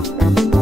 the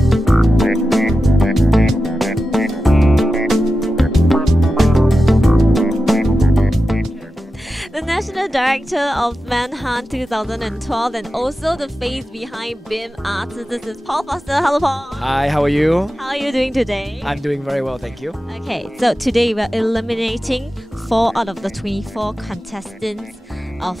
Director of Manhunt 2012 and also the face behind BIM Arts. This is Paul Foster. Hello, Paul. Hi, how are you? How are you doing today? I'm doing very well, thank you. Okay, so today we're eliminating four out of the 24 contestants of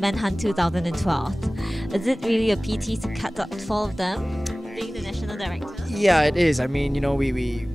Manhunt 2012. Is it really a PT to cut out four of them, being the national director? Yeah, it is. I mean, you know, we we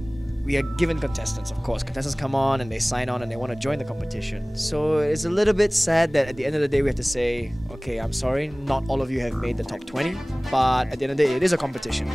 we are given contestants, of course. Contestants come on and they sign on and they want to join the competition. So it's a little bit sad that at the end of the day we have to say, okay, I'm sorry, not all of you have made the top 20, but at the end of the day it is a competition.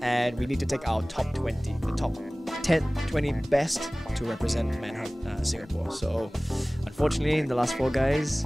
And we need to take our top 20, the top 10, 20 best to represent Manhunt uh, Singapore. So unfortunately, the last four guys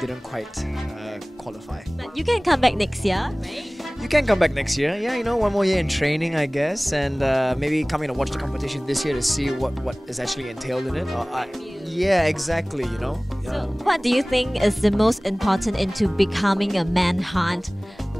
didn't quite uh, qualify. But you can come back next year, right? You can come back next year. Yeah, you know, one more year in training, I guess, and uh, maybe coming to watch the competition this year to see what what is actually entailed in it. Or, uh, yeah, exactly. You know. So, what do you think is the most important into becoming a manhunt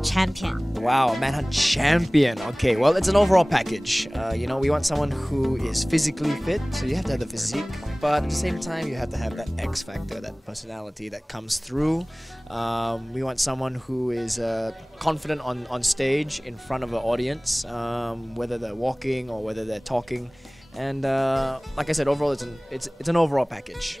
champion? Wow, manhunt champion. Okay, well, it's an overall package. Uh, you know, we want someone who is physically fit, so you have to have the physique, but at the same time, you have to have that X factor, that personality that comes through. Um, we want someone who is uh, confident on, on stage in front of an audience, um, whether they're walking or whether they're talking. And uh, like I said, overall, it's an it's it's an overall package.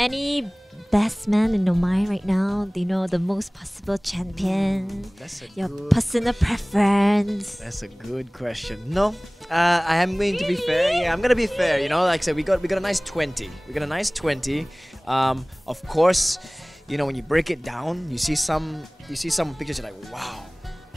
Any best man in your mind right now? Do you know the most possible champion? That's a Your personal preference? That's a good question. No, uh, I am going to be fair. Yeah, I'm gonna be fair. You know, like I said, we got we got a nice twenty. We got a nice twenty. Um, of course, you know when you break it down, you see some you see some pictures. You're like, wow,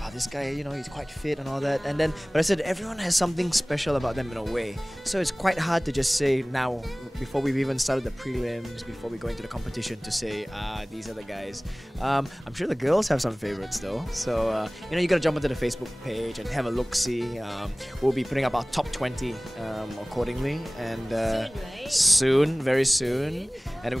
wow, this guy, you know, he's quite fit and all that. And then, but I said everyone has something special about them in a way. So it's quite hard to just say now before we've even started the prelims, before we go into the competition, to say ah these are the guys. Um, I'm sure the girls have some favorites though. So uh, you know you gotta jump onto the Facebook page and have a look. See, um, we'll be putting up our top 20 um, accordingly, and uh, Soon, right? soon, very soon. And we're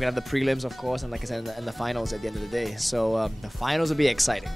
gonna have the prelims, of course, and like I said, and the, and the finals at the end of the day. So um, the finals will be exciting.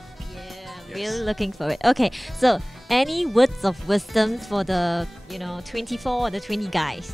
Really looking for it. Okay, so any words of wisdom for the you know 24 or the 20 guys?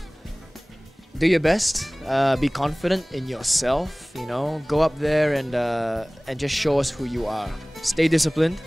do your best. Uh, be confident in yourself. You know, go up there and uh, and just show us who you are. Stay disciplined.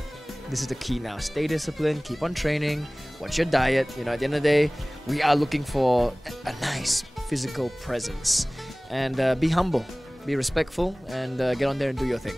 This is the key now. Stay disciplined. Keep on training. Watch your diet. You know, at the end of the day, we are looking for a, a nice physical presence. And uh, be humble. Be respectful. And uh, get on there and do your thing.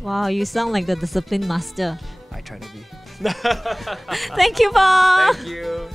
Wow, you sound like the discipline master. I try to be. Thank you, Paul. Thank you.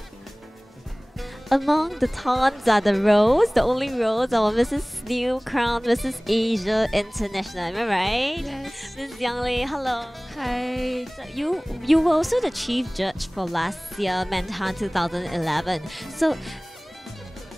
Among the tons are the roles. The only roles are Mrs. New Crown, Mrs. Asia International. Am I right? Yes. Miss Yang Lei, hello. Hi. So you you were also the chief judge for last year Manhunt 2011. So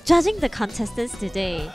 judging the contestants today,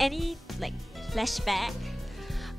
any like flashback?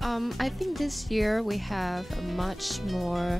Um, I think this year we have a much more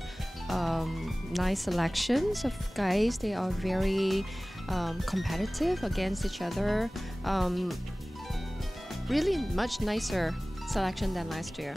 um, nice selections of guys. They are very um, competitive against each other. Um, really much nicer selection than last year.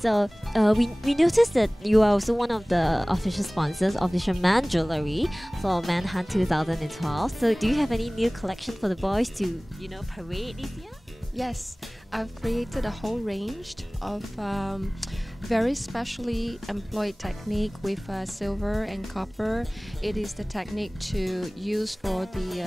So uh, we, we noticed that you are also one of the official sponsors of Fisherman Jewelry for Manhunt 2012. So do you have any new collection for the boys to you know parade this year? Yes, I've created a whole range of um, very specially employed technique with uh, silver and copper. It is the technique to use for the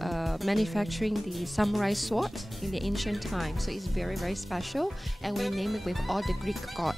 uh, uh, manufacturing the samurai sword in the ancient time. So it's very very special, and we name it with all the Greek god.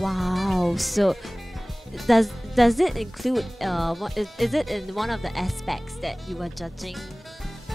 Wow. So does does it include uh what is, is it in one of the aspects that you were judging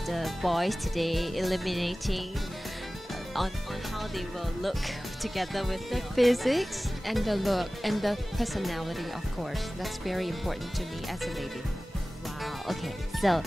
the boys today eliminating uh, on on how they will look together with The the physics and the look and the personality, of course, that's very important to me as a lady. Wow. Okay. So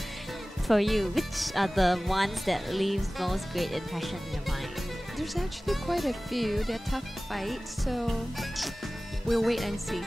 for you, which are the ones that leaves most great impression in your mind? There's actually quite a few. They're tough fights, so we'll wait and see.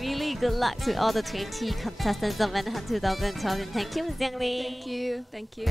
Really good luck to all the 20 contestants of Manhunt 2012 and thank you, Ms. Yang. Thank you. Thank you.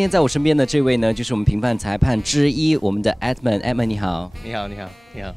天在我身边的这位呢，就是我们评判裁判之一，我们的 Edmund。Edmund 你好，你好，你好，你好。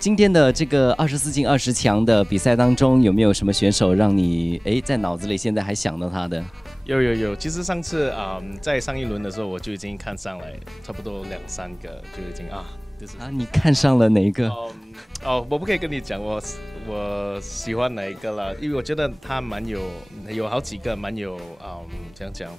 今天的这个二十四进二十强的比赛当中，有没有什么选手让你哎在脑子里现在还想到他的？有有有，其实上次啊、嗯在上一轮的时候我就已经看上来，差不多两三个就已经啊，就是啊，你看上了哪一个？嗯哦，我不可以跟你讲我我喜欢哪一个了，因为我觉得他蛮有有好几个蛮有嗯，怎样讲，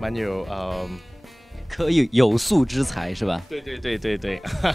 蛮有呃，可以有素之才是吧？对对对对对。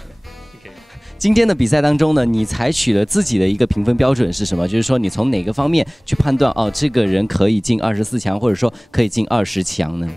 今天的比赛当中呢，你采取了自己的一个评分标准是什么？就是说你从哪个方面去判断哦，这个人可以进二十四强，或者说可以进二十强呢？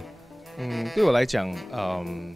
嗯，对我来讲，嗯，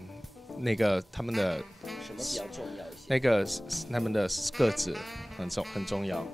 那个他们的什么比较重要一些？那个他们的个子很重很重要，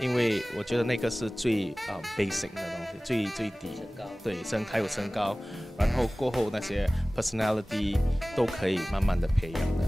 因为我觉得那个是最啊、basic 的东西，最最低，高。对身还有身高，然后过后那些 personality 都可以慢慢的培养的。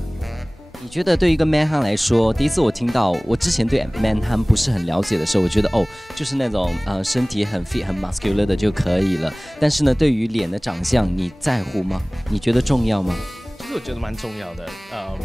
你觉得对于一个 man han 来说，第一次我听到，我之前对 man han 不是很了解的时候，我觉得哦，就是那种呃身体很 fit 很 muscular 的就可以了。但是呢，对于脸的长相，你在乎吗？你觉得重要吗？其实我觉得蛮重要的，嗯，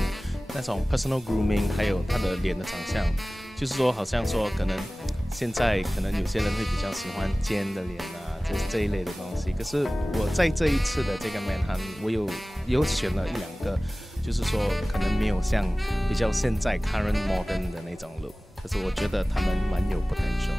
那种 personal grooming，还有他的脸的长相，就是说，好像说，可能现在可能有些人会比较喜欢尖的脸啊，就是这一类的东西。可是我在这一次的这个 man hunt，我有有选了一两个，就是说可能没有像比较现在 current modern 的那种 look。可是我觉得他们蛮有 potential。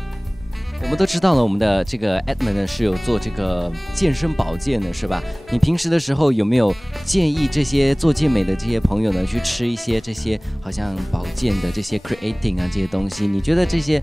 我们都知道了，我们的这个 Edmund 呢是有做这个健身保健的，是吧？你平时的时候有没有建议这些做健美的这些朋友呢，去吃一些这些好像保健的这些 creating 啊这些东西？你觉得这些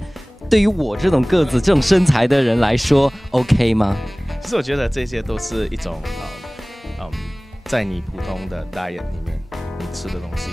对于我这种个子、这种身材的人来说 OK 吗？其实我觉得这些都是一种呃嗯，在你普通的 diet 里面你吃的东西。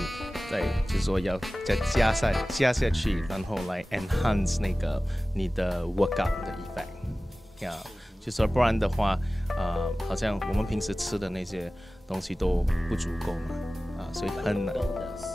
再就是说要再加上加下去，然后来 enhance 那个你的 workout 的 effect，呀，就说不然的话，呃，好像我们平时吃的那些东西都不足够嘛，啊，所以很难，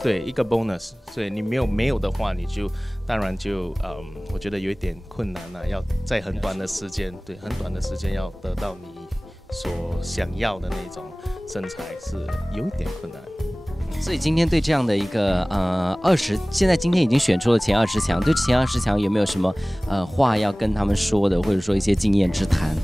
对，一个 bonus，所以你没有没有的话，你就当然就嗯，我觉得有一点困难了，要在很短的时间，对，很短的时间要得到你所想要的那种身材是有一点困难。所以今天对这样的一个呃二十，现在今天已经选出了前二十强，对前二十强有没有什么呃话要跟他们说的，或者说一些经验之谈？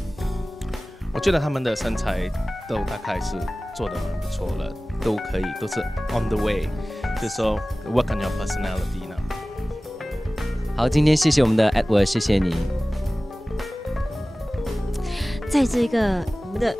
我觉得他们的身材都大概是做的蛮不错了，都可以，都是 on the way，就是说 work on your personality 呢。好，今天谢谢我们的 Edward，谢谢你。在这个我们的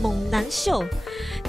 猛男秀，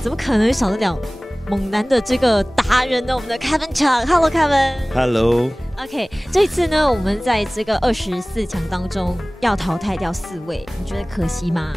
怎么可能少得了？猛男的这个达人呢，我们的 Kevin Chang，Hello Kevin。Hello。OK，这次呢，我们在这个二十四强当中要淘汰掉四位，你觉得可惜吗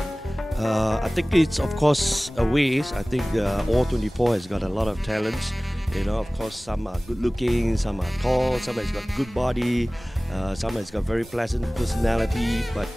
？Uh, I think it's of course a waste. I think uh, all 24 has got a lot of talents. You know, of course, some are good looking, some are tall, some has got good body, uh, some has got very pleasant personality. But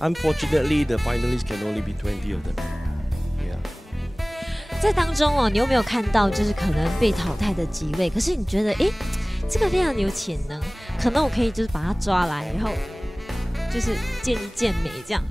unfortunately, the finalists can only be 20 of them. 在当中哦，你有没有看到就是可能被淘汰的几位？可是你觉得，哎，这个非常有潜能，可能我可以就是把他抓来，然后就是见一见美这样。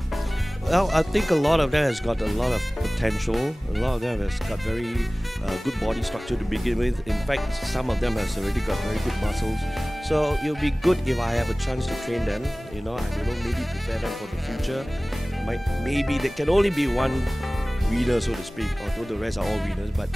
Well, I think a lot of them has got a lot of potential. A lot of them has got very uh, good body structure to begin with. In fact, some of them has already got very good muscles. So it'll be good if I have a chance to train them. You know, I don't know, maybe prepare them for the future. Might maybe there can only be one winner, so to speak, although the rest are all winners. But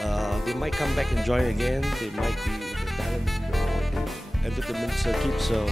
uh, they might come back and join again. They might be the talent entertainment circuit, so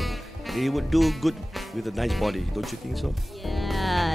they would do good with a nice body, don't you think so? Yeah,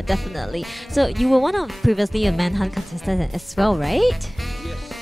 definitely. So you were one of previously a manhunt contestant as well, right? Yes,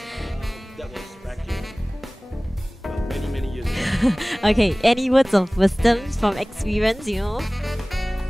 that was back in well, many many years ago. okay, any words of wisdom from experience, you know?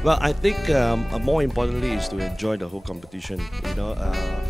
Well, I think um, uh, more importantly is to enjoy the whole competition. You know, uh,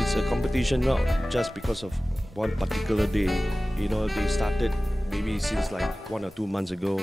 it's a competition not just because of one particular day. You know, they started maybe since like one or two months ago.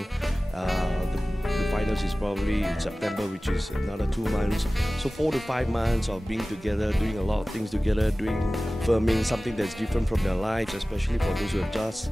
Uh, the, the, finals is probably in September, which is another two months. So four to five months of being together, doing a lot of things together, doing filming something that's different from their lives, especially for those who have just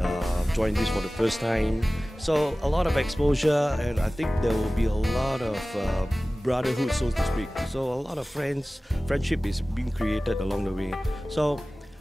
uh, joined this for the first time. So a lot of exposure, and I think there will be a lot of uh, brotherhood, so to speak. So a lot of friends, friendship is being created along the way. So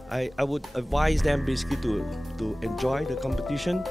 I, I would advise them basically to to enjoy the competition.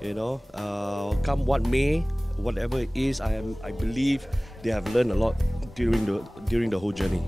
You know, uh, come what may, whatever it is, I am I believe they have learned a lot during the during the whole journey.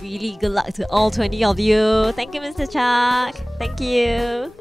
Really good luck to all 20 of you. Thank you, Mr. Chuck. Thank you.